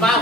Paf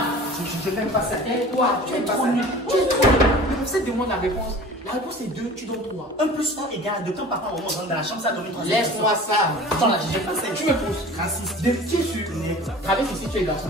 Je n'aime pas ça. Et toi, tu es trop nul. Tu es trop nul. Professeur demande la réponse. La réponse est 2, tu donnes 3. 1 plus 1 égale 2. Quand papa maman rentre dans la chambre, ça donne 3. Laisse-moi ça. Attends là, j'ai pas ça. Tu me pousses. Raciste. De qui tu es? Travaille ici, tu es garçon.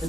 C'est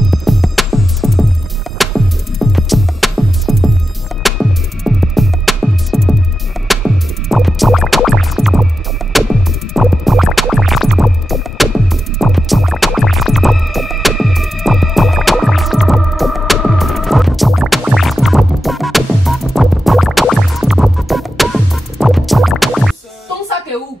Ton sac est où?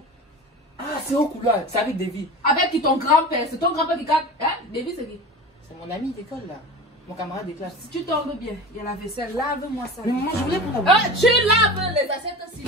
Ah, c'est au couloir. C'est avec Davy. Avec qui? Ton grand-père C'est ton grand-père qui garde. Hein? David, c'est qui? C'est mon ami d'école là. Mon camarade de classe. Si tu tombes bien, il y a la vaisselle. Lave-moi ça. Mais maman, je voulais prendre la Ah, tu laves les assiettes aussi.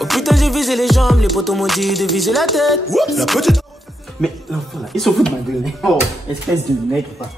Oh putain, j'ai visé les jambes, les potos m'ont dit de viser la tête. La petite. Mais l'enfant là, il se fout de ma gueule. Oh, espèce de nègre, va.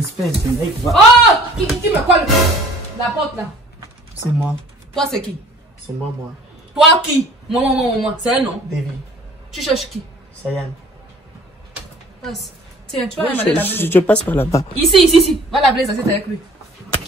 Espèce de nègre, va. Oh Qui, qui me colle La porte là. C'est moi. Toi, c'est qui? C'est moi, moi. Toi, qui? Moi, moi, moi, moi. C'est un nom. Davy. Tu cherches qui? Sayan. Passe. Tiens, tu vas Ouais, même aller laver je- je passe par là-bas. Ici, ici, ici. Va laver les assiettes avec lui.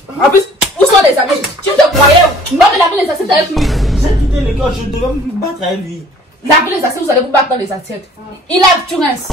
En plus, où sont les amis Tu te croyais où? Va me laver les assiettes avec lui. J'ai quitté l'école, je devais me battre avec lui. Lavez les assiettes, vous allez vous battre dans les assiettes. Il lave, tu rinces.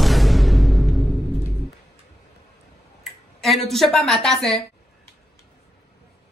Et ne touchez pas ma tasse, hein.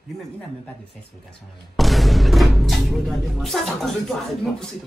Lui-même, il n'a même pas de fesses, le garçon. Regardez-moi. Ça, c'est à cause de toi. Arrête de me pousser.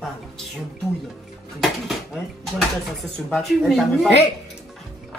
Pas. Je douille. Hein? Elle est censée se battre, pas. Hé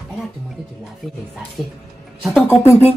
Elle a demandé de laver les assiettes. J'entends encore ping ping.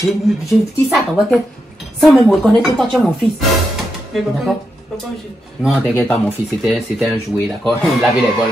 J'ai j'ai dit ça dans votre tête. Sans même reconnaître que toi, tu es mon fils. D'accord? Non, t'inquiète pas, mon fils, c'était c'était un jouet, d'accord? Laver les bols.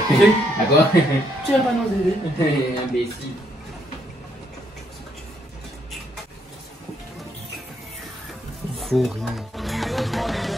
D'accord? Tu es pas nos élèves. Imbécile. forrinho.